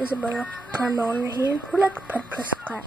Isabella Carmona here. Who like plus clap?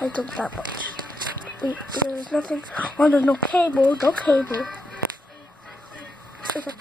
I don't that much. Wait, there's nothing. Oh, there's no cable. No cable.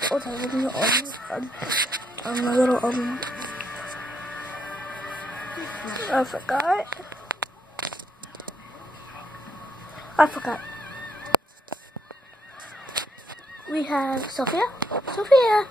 Oh, there's no um, a little um. I forgot. I forgot. We have Sophia. Sophia.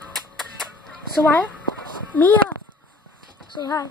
Samaya. Mia. Say hi.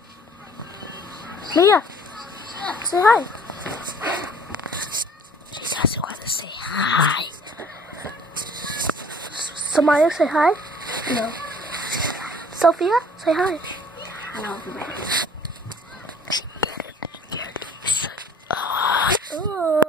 Mia. Say hi. She doesn't want to say hi. Samaya, say hi. No. Sophia, say hi. Everybody. She get it. Get it. Oh.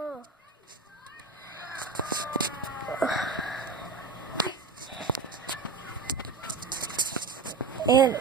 And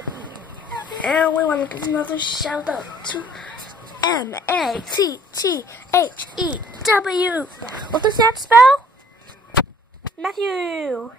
and we want to give another shout out to M A T T H E W. What does that spell? Matthew.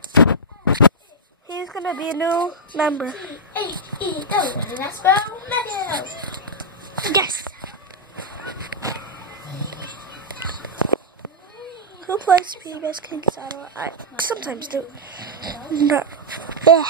He's gonna be a new member. H E W. Does that spell Matthew? Yes. Who plays PBS King Saddle? I sometimes do. No. Yeah.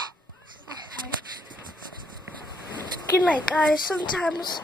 Good night, guys. Sometimes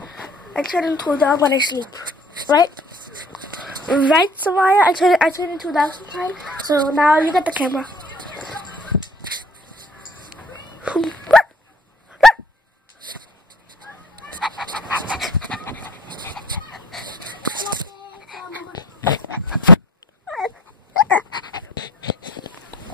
I turn into a dog when I sleep. Right? Right, Samaya? I turn I turn into a dog sometimes. So now you get the camera.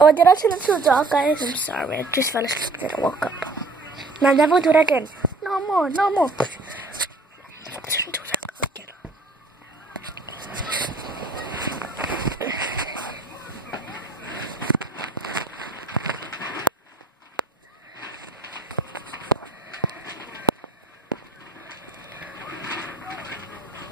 Oh, did I turn into a dog, guys? I'm sorry. I just fell asleep then I woke up. Now never do that again. No more, no more. Into a again.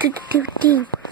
Do do do.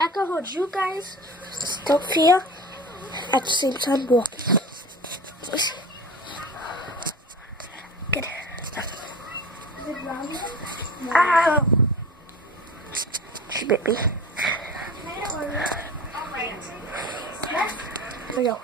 I can hold you guys, Sophia, at the same time walking. Good. Ow! She bit me. Here we go.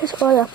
This is oil.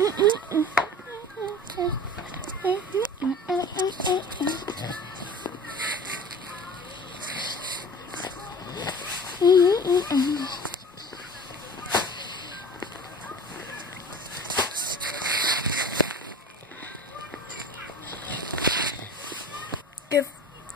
Give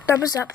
thumbs up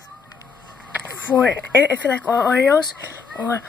for if you like Oreos or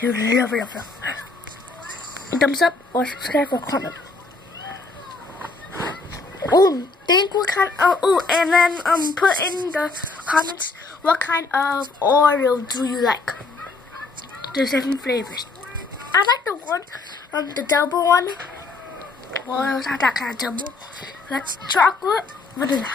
you love love love. Thumbs up or subscribe or comment. Oh, think what kind of, oh, and then um put in the comments what kind of Oreo do you like? There's different flavors. I like the one, um, the double one. Well, it's not that kind of double. That's chocolate vanilla.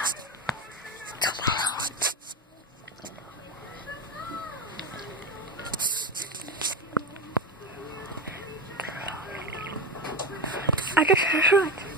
I just heard.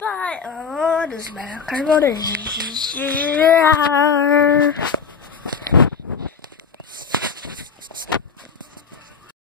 Bye. Oh, this is my.